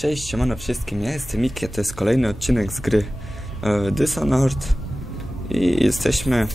Cześć, siemano wszystkim, ja jestem Miki, to jest kolejny odcinek z gry e, Dishonored i jesteśmy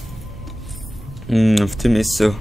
mm, w tym miejscu,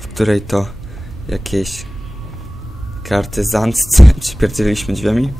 w której to jakiejś kartyzantce przypierdzieliśmy drzwiami.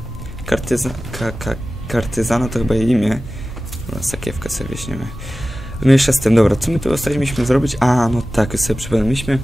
Kartyza ka ka kartyzana to chyba jej imię. Dobra, sakiewkę sobie weźmiemy. Mniejsza z tym, dobra, co my tu ostatnio zrobić? A, no tak, sobie przypomnieliśmy.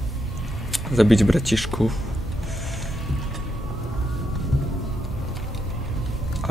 Zabić braciszków.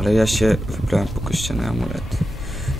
Ale ja się wybrałem po kościany amulet.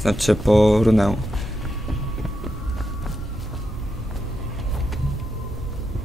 Znaczy po runę.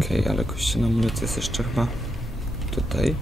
Okej, okay, ale kościany amulet jest jeszcze chyba tutaj.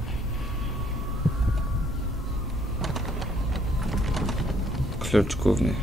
Klucz główny.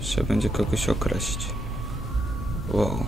Trzeba będzie kogoś okraść. Wow.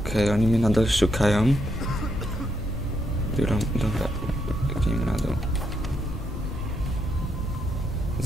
Okej, okay, oni mnie nadal szukają. Dobra,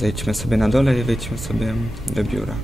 Zejdźmy sobie na dole i wejdźmy sobie do biura.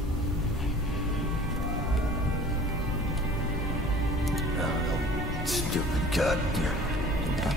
Dobra.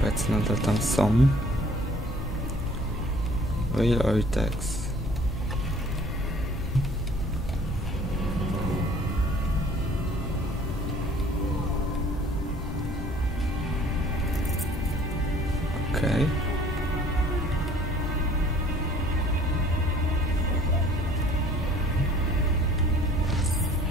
Powiedz nadal tam są. Will Oitex.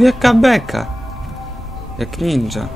Jaka beka! Jak ninja.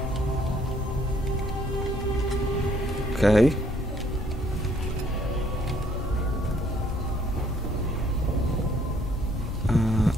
Okej. Okay.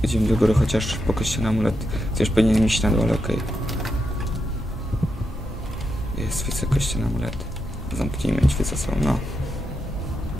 Idziemy do góry, chociaż po kościany amulet. Chociaż powinien iść na dole, okej. Okay. Jest kościany amulet. Zamknijmy drzwi za sobą, no.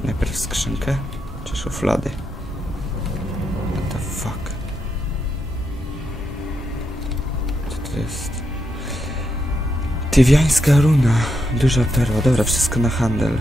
Najpierw skrzynkę, czy szuflady. To jest? Tywiańska runa. Duża perła. Dobra, wszystko na handel.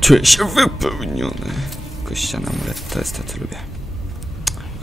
Czuję się wypełniony. Kościana amulet, to jest to, co lubię.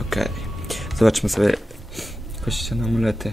Okej. Okay. Zobaczmy sobie kościane amulety.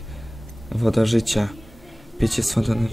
Woda życia. Piecie słodone...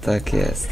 Tak jest.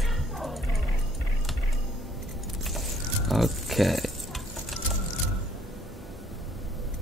Okej. Okay.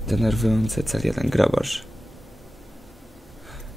Denerwujący cel jeden grabarz.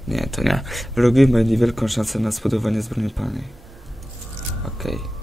Nie, to nie. Wrogowie mają niewielką szansę na zbudowanie zbroi palnej. Okej. Okay.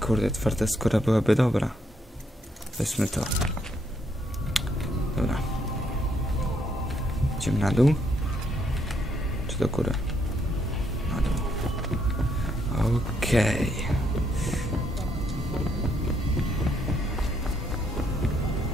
Kurde, twarda skóra byłaby dobra. Weźmy to. Na dół? Czy do góry? Na dół. Okej.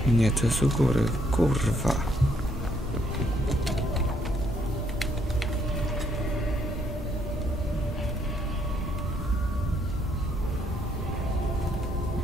Okay. Nie, to jest u góry. Kurwa.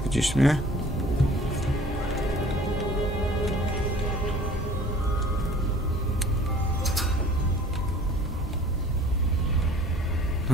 Widzisz mnie?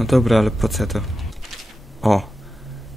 No dobra, ale po co to? O!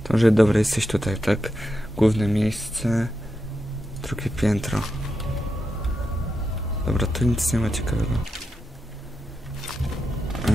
To, że dobra, jesteś tutaj, tak? Główne miejsce. Drugie piętro. Dobra, tu nic nie ma ciekawego. Yy.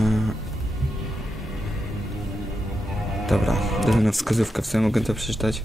Dobra, daję na wskazówkę, w sumie mogę to przeczytać.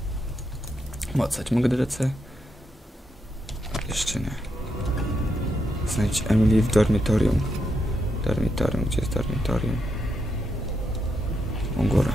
Mocać, mogę dodać Jeszcze nie. Znajdź Emily w dormitorium. Dormitorium, gdzie jest dormitorium? U góry.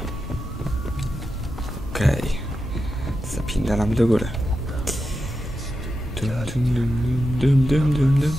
Okej. Okay. Zapindalam do góry. Dum, dum, dum, dum, dum, dum, dum.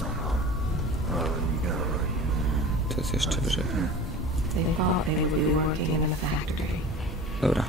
To jest jeszcze wyżej. Dobra.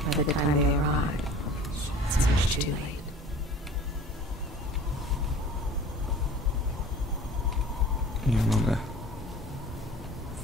Nie mogę.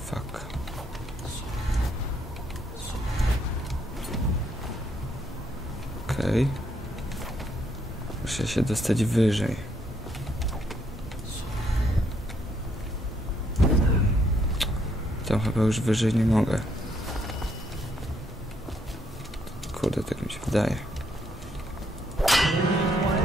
Fuck. Okej. Muszę się dostać wyżej. Tam chyba już wyżej nie mogę. Kurde, tak mi się wydaje.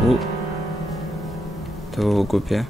U. To było głupie.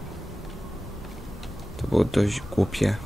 To było dość głupie.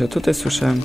Ja tutaj słyszałem?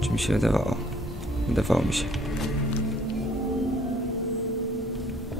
Czy mi się wydawało? Wydawało mi się.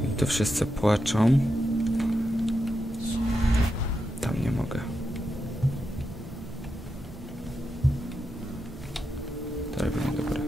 I to wszyscy płaczą. Tam nie mogę. To robię dobre.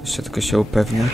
Jeszcze tylko się upewnię.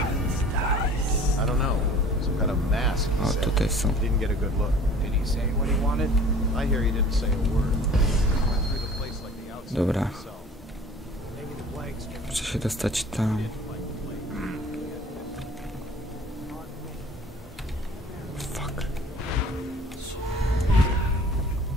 O, tutaj są. Dobra. Muszę się dostać tam. Fuck.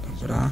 Dobra.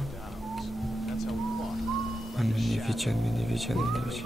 On mnie nie widzi, on mnie nie widzi, on mnie nie widzi.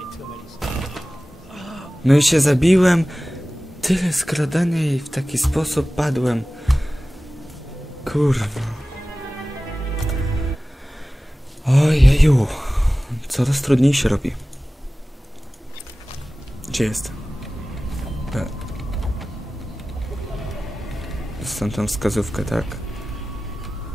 No i się zabiłem. Tyle skradania i w taki sposób padłem. Kurwa. Ojeju. Coraz trudniej się robi. Gdzie jest? E. Dostałem tam wskazówkę, tak?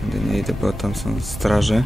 Tędy nie idę, bo tam są straże.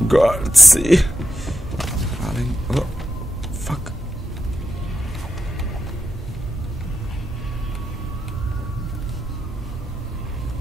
Guardsy. Ale... O! Fuck.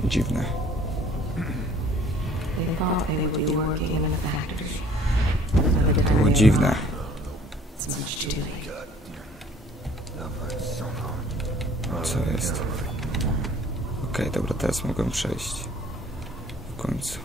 Dziwne. They thought they would be working in a factory. To było dziwne. It's much too late. Co jest? Okej, dobra, teraz mogłem przejść. W końcu.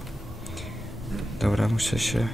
Dobra, muszę się...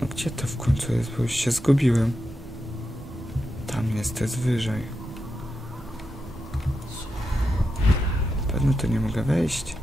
No gdzie to w już się zgubiłem. Tam jest, jest wyżej. Pewno tu nie mogę wejść.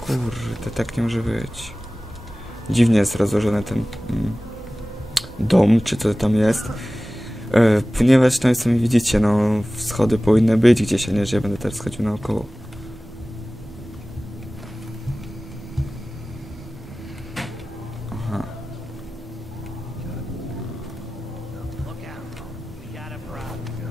Kurde, tak nie może być. Dziwnie jest rozłożony ten mm, dom, czy co tam jest. E, ponieważ, no sami widzicie, no schody powinny być gdzieś, a nie, że ja będę teraz schodził naokoło.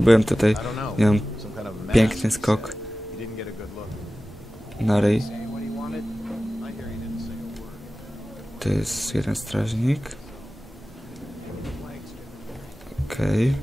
Byłem, tutaj miałem piękny skok na ryj. To jest jeden strażnik. Okej.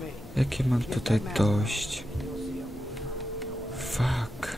me. Jakie mam tutaj dojść? Fuck.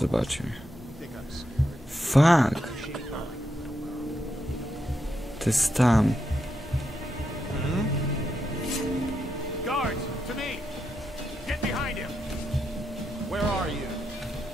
Zobaczmy. Fuck. To jest tam.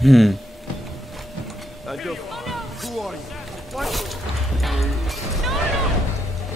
Hmm.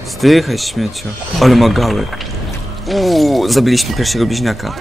Zdychaj śmiecio. Ale magały. Uuu, zabiliśmy pierwszego bliźniaka.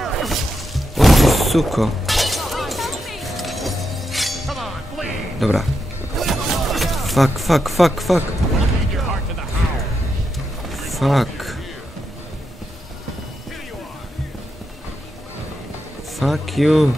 O suko. Dobra. Fuck, fuck, fuck, fuck. Fuck. Fuck you.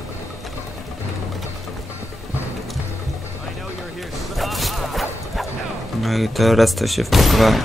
No i teraz to się wpakowałem.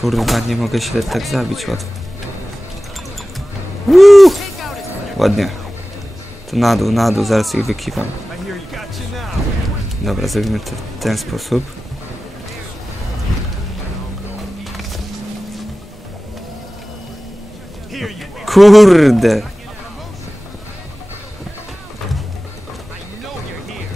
Kurwa, nie mogę się tak zabić łatwo. Woo! Ładnie. To na dół, na dół, zaraz ich wykiwam. Dobra, zrobimy to w ten sposób. Kurde!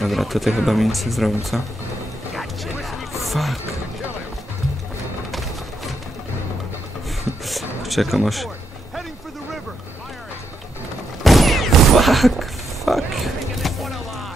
Dobra, to ty chyba mi nic nie zrobił, co? Fuck! Czekam aż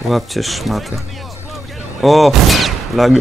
Łapcie szmaty. O! Lag.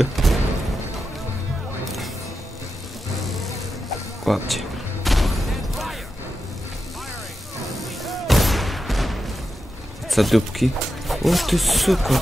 Łapcie. Co dupki? O ty suko.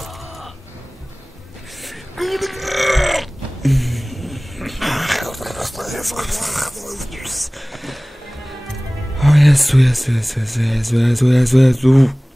O Jezu, Jezu, Jezu, Jezu, Jezu, Jezu, Jezu.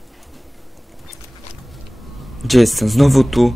Gdzie jestem? Znowu tu.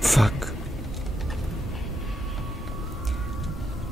Fuck.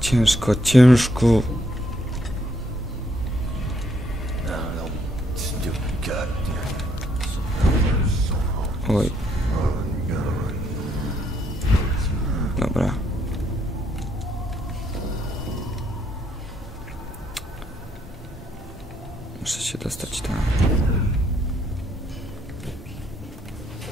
Ciężko, ciężko.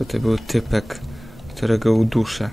Tutaj był typek, którego uduszę.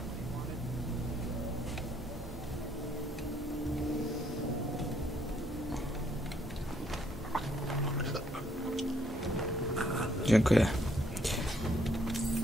Dziękuję.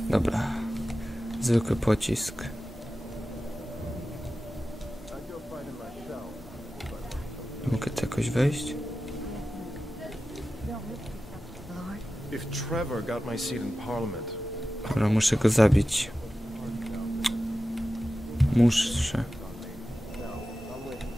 Dobra. Zwykły pocisk. Mogę tu jakoś wejść? If Trevor got my seat in Parliament, Dobra, muszę go zabić. Muszę.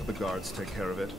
the guards take care of it.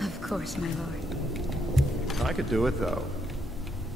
Of course, my lord. I could do it, though.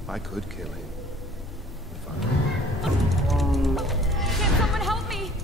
I could kill him.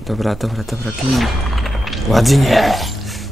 Dobra, dobra, dobra, gin. Ładnie!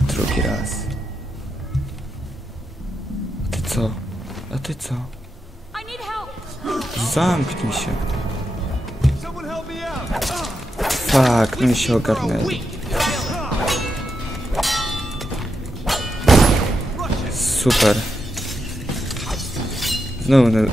Drugi raz. A ty co? A ty co? Zamknij się. Fuck, no i się ogarnęli. Super. Znowu będę...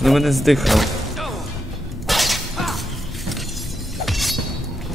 Znowu będę zdychał.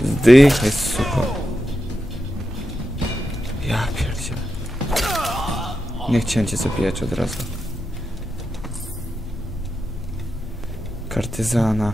Zdychaj, suko. Ja pierdzie. Nie chciałem cię zabijać od razu. Kartyzana.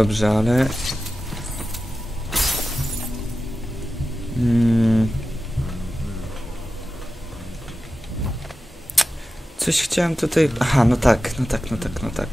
Dobrze, ale... Mm. Coś chciałem tutaj... Aha, no tak, no tak, no tak, no tak.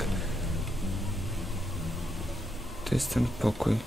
To jest ten pokój.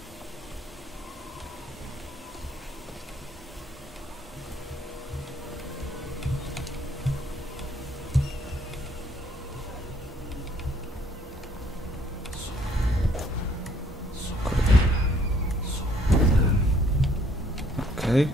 Okej.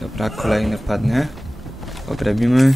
Dobra, kolejny padnie. Ograbimy.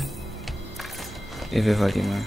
I wywalimy.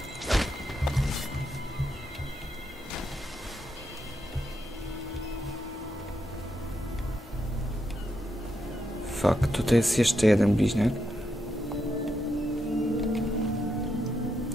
Fuck, tutaj jest jeszcze jeden bliźniak.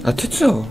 A ty co?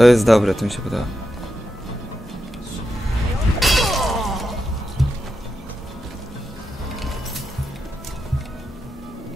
To jest dobre, to mi się podoba.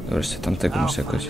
Wreszcie tamtego muszę jakoś...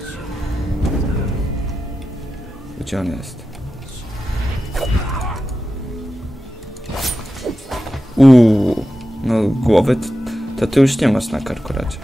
Gdzie on jest? Uuu, no głowy to ty już nie masz na karkoracie.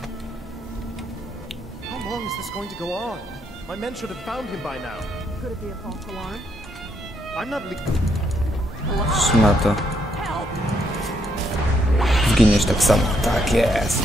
How long is this going to go on? My men should have found him by now. Could it be a false alarm? Help! Zginiesz tak samo. Tak jest.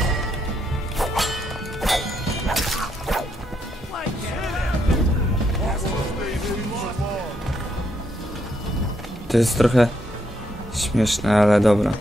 To jest trochę śmieszne, ale dobra.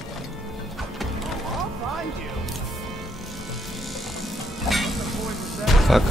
Fuck.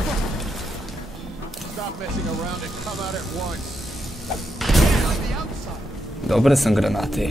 Stop messing around and come out at once. Dobre są granaty.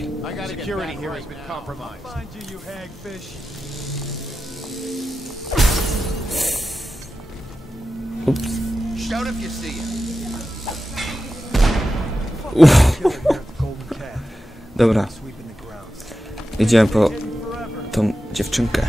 Ups. Cat. Dobra, idziemy po tą dziewczynkę.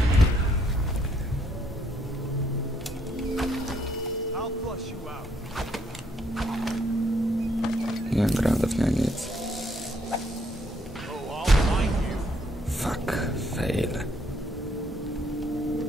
Fail.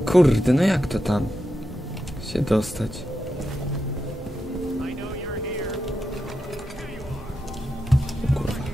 Kurde, no jak to tam się dostać? Kurwa.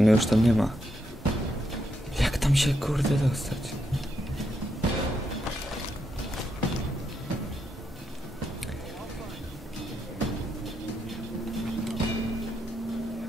Mnie już tam nie ma. Jak tam się kurde dostać?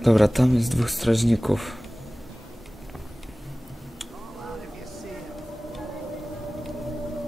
Dobra, tam jest dwóch strażników.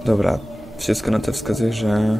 Dobra, wszystko na to wskazuje, że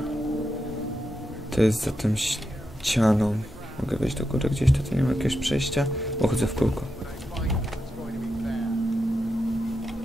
to jest za tą ścianą. Mogę wejść do góry gdzieś, to tu nie ma jakiegoś przejścia. Bo chodzę w kółko.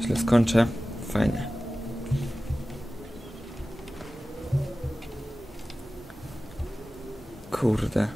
Źle skończę. Fajnie. Kurde.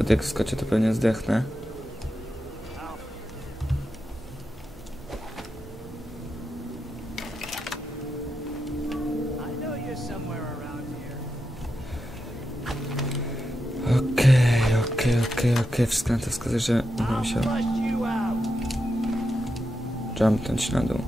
Nawet jak skoczę, to pewnie zdechnę. Okej, okej, okej, okej. Wszystko na to wskazuje, że będę musiał jumpnąć na dół.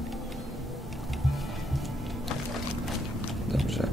Dobrze.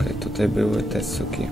Okej, tutaj były te suki.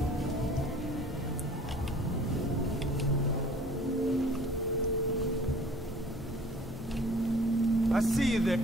I see you there.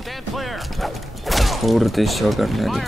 Stand clear. Kurde, się ogarnęli.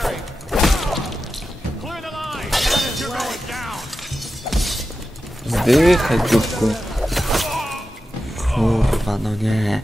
Zdychaj, dupku. Kurwa, no nie.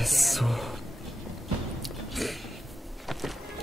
Jezu.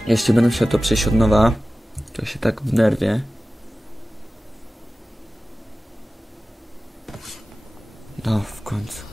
Jeśli będę musiał to przejść od nowa, to się tak wnerwię. No, w końcu.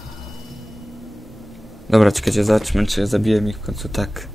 Dobra, czekajcie, zobaczmy, czy zabiłem ich w końcu tak.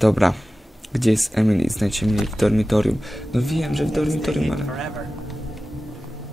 Dobra. Gdzie jest Emily? Znajdźcie mnie w dormitorium. No wiem, że w dormitorium, ale...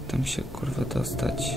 Tam się kurwa dostać.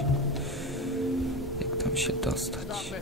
Jak tam się dostać?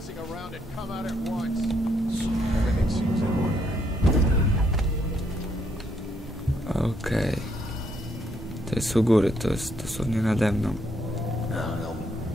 Okej. To jest u góry, to jest dosłownie nade mną.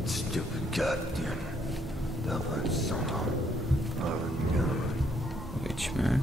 Stupid Dublin son of Wyjdźmy.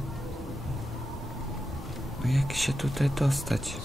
No jak się tutaj dostać?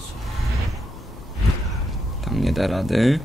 Tam nie da rady.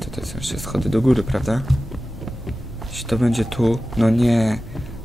Tutaj są jeszcze schody do góry, prawda? Jeśli to będzie tu... No nie.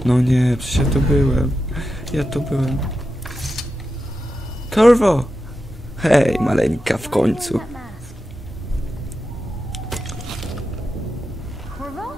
No nie, przecież ja tu byłem. Ja tu byłem. Corvo! Hej, maleńka w końcu. That mask. Corvo?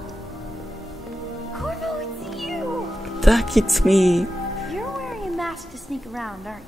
Corvo, it's you! Tak, it's me. You're wearing a mask to sneak around, aren't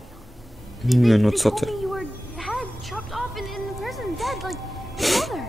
you? Nie no, They co told ty? me you were head chopped off and in the prison dead like your mother.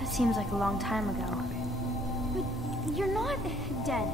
That seems like a long time ago. But you're not dead.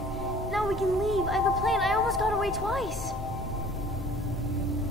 Now we can leave. I have a plan. I almost got away twice.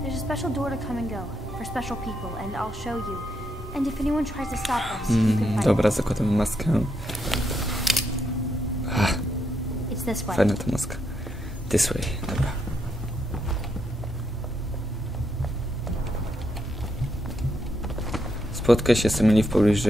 There's a special door to come and go for special people, and I'll show you. And if anyone tries to stop us, you can Mm, fight. dobra, zakładam maskę. It's this way. Fajna ta maska. This way, dobra. spotkać się z mieli w pobliżu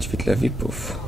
świetle VIP-ów.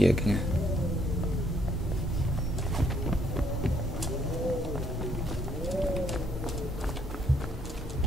Biegnie?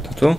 To tu?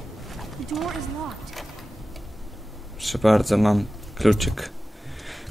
Proszę bardzo, mam kluczyk.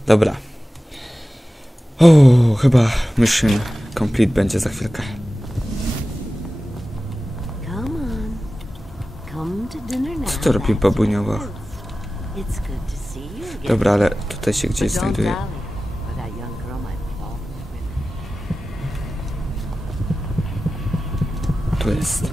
Dobra. O, chyba mission complete będzie za chwilkę. Co to robi babuniowa? Dobra, ale tutaj się gdzieś znajduje. Tu jest.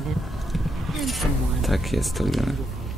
Tak jest,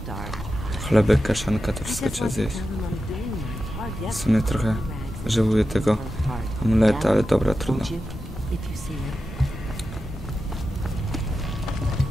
dark. Chlebek, kaszanka, to wszystko trzeba zjeść. W sumie trochę żałuję tego amuleta, ale dobra, trudno.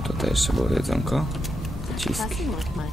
Tutaj jeszcze było jedzonko. Ciski. Fussing with my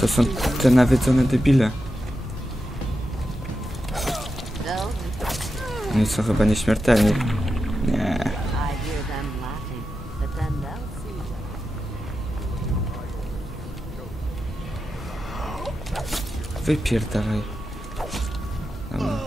To są te nawiedzone debile. Oni są chyba nieśmiertelni. Nie. Wypierdalaj. Dobra.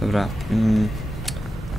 Dobra. Mm.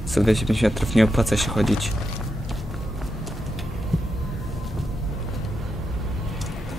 125 metrów nie opłaca się chodzić.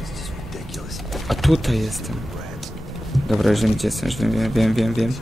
It's just ridiculous. A tutaj jestem. Dobra, już wiem gdzie jestem, już wiem, wiem, wiem, wiem, wiem.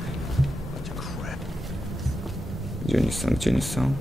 Gdzie oni są, gdzie oni są?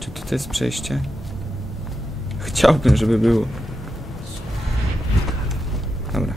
Czy tutaj jest przejście? Chciałbym, żeby było. Dobra.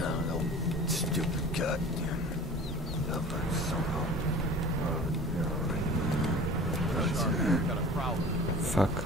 No, no, stupid goddamn. Dublin somehow. Got a prowler. Fuck.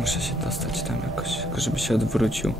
Muszę się dostać tam jakoś, tylko żeby się odwrócił.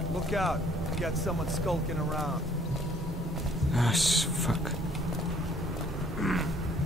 Aż, fuck.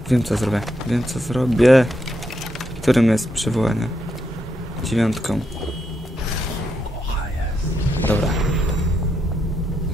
Wiem co zrobię, wiem co zrobię. Którym jest przywołanie? Dziewiątką. Dobra.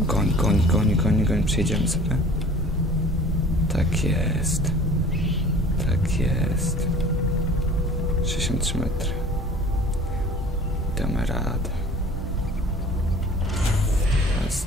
Goń, goń, goń, goń, goń, przejdziemy sobie. Tak jest. Tak jest. 63 metry. Damy radę. Jest.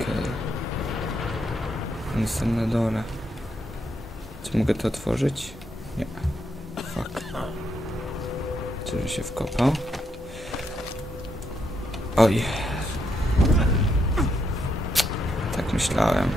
Okej. Są na dole. Czy mogę to otworzyć? Nie. Fuck. Czyżby się wkopał? Oj. Myślałem.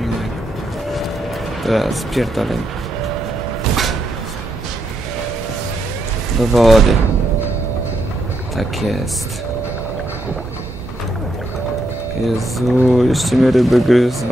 Nie. Teraz spierdolę. Do wody. Tak jest. Jezu, jeszcze mnie ryby gryzą.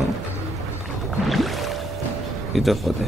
I do wody.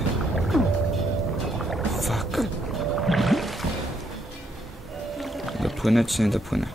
Dopłynę czy nie dopłynę?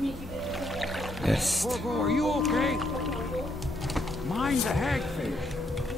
Jest.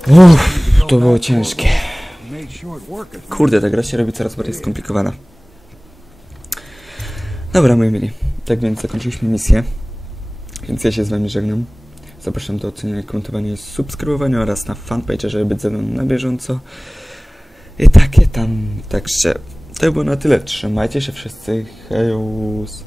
Uff, to było ciężkie. Kurde, ta gra się robi coraz bardziej skomplikowana. Dobra, moi mili. Tak więc zakończyliśmy misję. Więc ja się z wami żegnam. Zapraszam do oceniania, komentowania subskrybowania oraz na fanpage, żeby być ze mną na bieżąco. I takie tam. Także to było na tyle. Trzymajcie się wszyscy. Hejus.